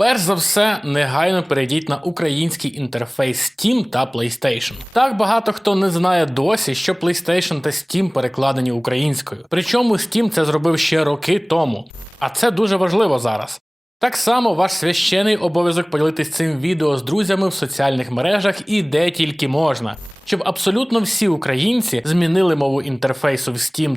Перш за все, негайно перейдіть на український інтерфейс Steam та PlayStation. Так багато хто не знає досі, що PlayStation та Steam перекладені українською. Причому Steam це зробив ще роки тому. А це дуже важливо зараз. Так само ваш священий обов'язок поділитись цим відео з друзями в соціальних мережах і де тільки можна, щоб абсолютно всі українці змінили мову інтерфейсу в Steam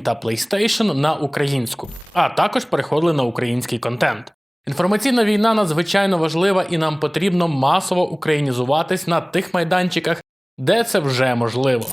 та PlayStation на українську, а також переходили на український контент. Інформаційна війна надзвичайно важлива і нам потрібно масово українізуватись на тих майданчиках, де це вже можливо.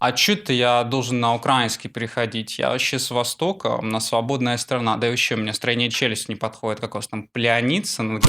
А чё это я должен на украинский переходить? Я вообще с Востока, на свободная страна. Да и вообще, у меня строение челюсть не подходит. Как у вас там, Пляницын?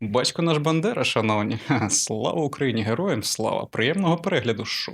Батько наш Бандера, шановні. Ха, Слава Україні, героям слава. Приємного перегляду, шо.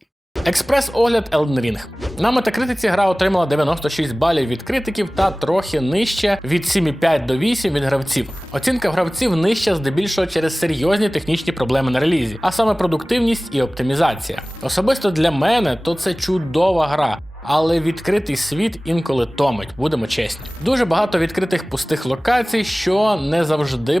Експрес-огляд Elden Ring. На метакритиці гра отримала 96 балів від критиків та трохи нижче від 7,5 до 8 від гравців. Оцінка гравців нижча здебільшого через серйозні технічні проблеми на релізі, а саме продуктивність і оптимізація. Особисто для мене то це чудова гра. Але відкритий світ інколи томить, будемо чесні. Дуже багато відкритих пустих локацій, що не завжди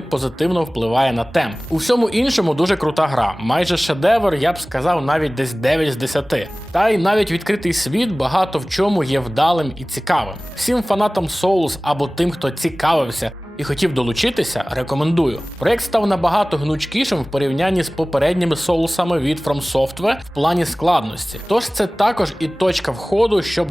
позитивно впливає на темп. У всьому іншому дуже крута гра. Майже шедевр, я б сказав, навіть десь 9 з 10. Та й навіть відкритий світ багато в чому є вдалим і цікавим. Всім фанатам Souls або тим, хто цікавився і хотів долучитися, рекомендую. Проект став набагато гнучкішим в порівнянні з попередніми соусами від From Software в плані складності. Тож це також і точка входу, щоб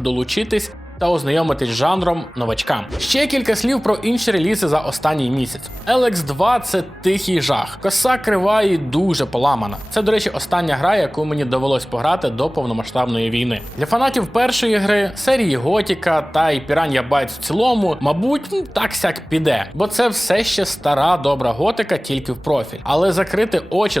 долучитись. Та ознайомитись з жанром новачкам. Ще кілька слів про інші релізи за останній місяць. LX 2 це тихий жах. Коса крива і дуже поламана. Це, до речі, остання гра, яку мені довелось пограти до повномасштабної війни. Для фанатів першої гри, серії Готіка та й Piranha Bytes в цілому, мабуть, ну, так сяк піде, бо це все ще стара добра готика, тільки в профіль. Але закрити очі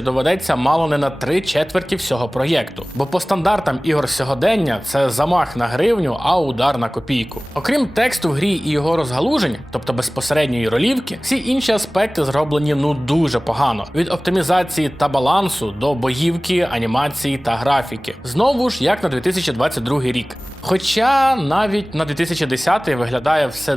доведеться мало не на три четверті всього проєкту. Бо по стандартам ігор сьогодення це замах на гривню, а удар на копійку. Окрім тексту в грі і його розгалужень, тобто безпосередньої ролівки, всі інші аспекти зроблені ну дуже погано: від оптимізації та балансу до боївки, анімації та графіки. Знову ж як на 2022 рік. Хоча навіть на 2010 виглядає все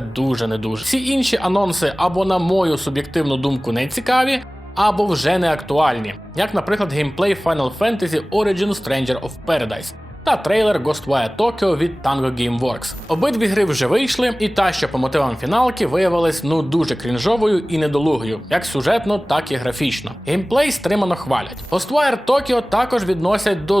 дуже не дуже. Всі інші анонси або, на мою суб'єктивну думку, не цікаві. Або вже не актуальні, як, наприклад, геймплей Final Fantasy Origin Stranger of Paradise та трейлер Ghostwire Tokyo від Tango Gameworks. Обидві гри вже вийшли, і та, що по мотивам фіналки, виявилась ну дуже крінжовою і недолугою, як сюжетно, так і графічно. Геймплей стримано хвалять. Ghostwire Tokyo також відносять до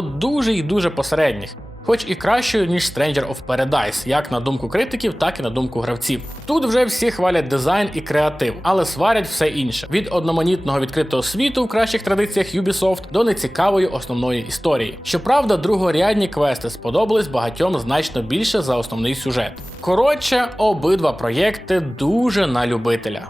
дуже і дуже посередніх хоч і кращою, ніж Stranger of Paradise, як на думку критиків, так і на думку гравців. Тут вже всі хвалять дизайн і креатив, але сварять все інше: від одноманітного відкритого світу в кращих традиціях Ubisoft до нецікавої основної історії. Щоправда, другорядні квести сподобались багатьом значно більше за основний сюжет. Коротше, обидва проєкти дуже на любителя.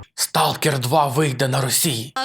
Stalker 2 вийде на Росії.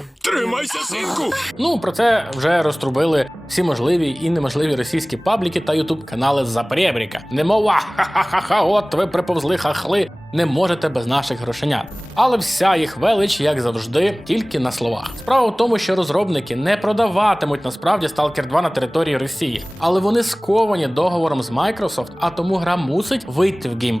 Тримайся, синку! Ну про це вже розтрубили всі можливі і неможливі російські пабліки та ютуб канали за перебріка. Не мова, ха-ха-ха, от ви приповзли хахли. Не можете без наших грошенят. Але вся їх велич, як завжди, тільки на словах. Справа в тому, що розробники не продаватимуть насправді Stalker 2 на території Росії, але вони сковані договором з Microsoft, а тому гра мусить вийти в Game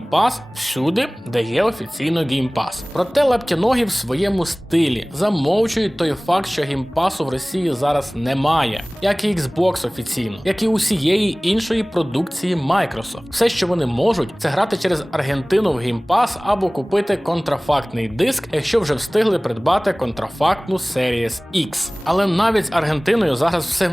Pass всюди, де є офіційно Game Pass. Проте лаптяногі в своєму стилі замовчують той факт, що Pass в Росії зараз немає, як і Xbox офіційно, як і усієї іншої продукції Microsoft. Все, що вони можуть, це грати через Аргентину в Game Pass або купити контрафактний диск, якщо вже встигли придбати контрафактну Series X. Але навіть з Аргентиною зараз все в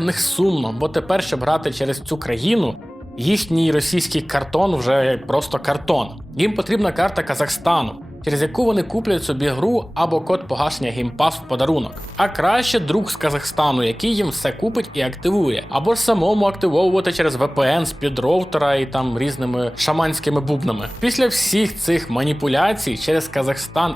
них сумно, бо тепер, щоб грати через цю країну. Їхній російський картон вже просто картон. Їм потрібна карта Казахстану, через яку вони куплять собі гру або код погашення геймпас в подарунок. А краще друг з Казахстану, який їм все купить і активує, або ж самому активовувати через VPN з під роутера і там різними шаманськими бубнами. Після всіх цих маніпуляцій через Казахстан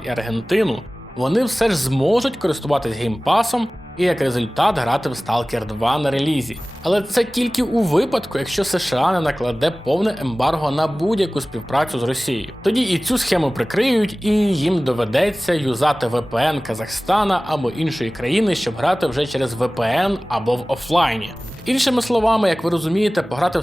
і Аргентину вони все ж зможуть користуватись геймпасом і як результат грати в Stalker 2 на релізі. Але це тільки у випадку, якщо США не накладе повне ембарго на будь-яку співпрацю з Росією. Тоді і цю схему прикриють, і їм доведеться юзати VPN Казахстана або іншої країни, щоб грати вже через VPN або в офлайні. Іншими словами, як ви розумієте, пограти в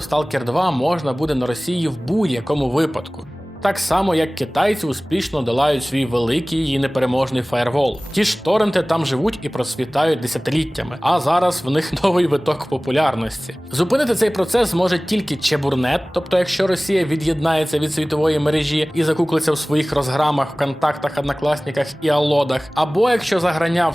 Stalker 2 можна буде на Росії в будь-якому випадку. Так само, як китайці успішно долають свій великий і непереможний фаєрвол. Ті ж торренти там живуть і процвітають десятиліттями, а зараз в них новий виток популярності. Зупинити цей процес зможе тільки Чебурнет, тобто якщо Росія від'єднається від світової мережі і закуклиться в своїх розграмах, контактах, однокласниках і алодах, або якщо заграння в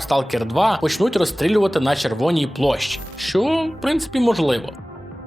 Stalker 2 почнуть розстрілювати на червоній площі, що в принципі можливо.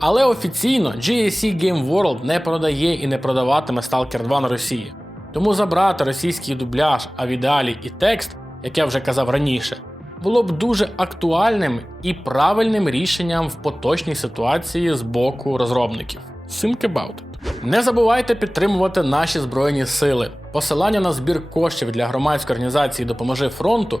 Але офіційно GSC Game World не продає і не продаватиме Stalker 2 на Росії. Тому забрати російський дубляж, а в ідеалі і текст, як я вже казав раніше, було б дуже актуальним і правильним рішенням в поточній ситуації з боку розробників. Think about it. Не забувайте підтримувати наші збройні сили. Посилання на збір коштів для громадської організації Допоможи фронту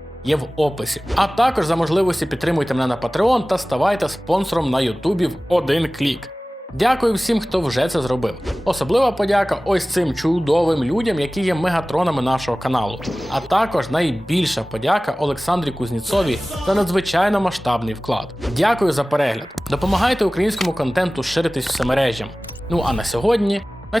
є в описі. А також за можливості підтримуйте мене на Patreon та ставайте спонсором на Ютубі в один клік. Дякую всім, хто вже це зробив. Особлива подяка ось цим чудовим людям, які є мегатронами нашого каналу. А також найбільша подяка Олександрі Кузніцові за надзвичайно масштабний вклад. Дякую за перегляд. Допомагайте українському контенту ширитись всемережжям. Ну а на сьогодні на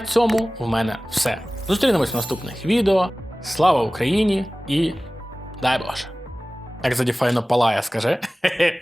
цьому в мене все. Зустрінемось в наступних відео. Слава Україні і дай Боже! Як заді файно палає, скажи.